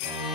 you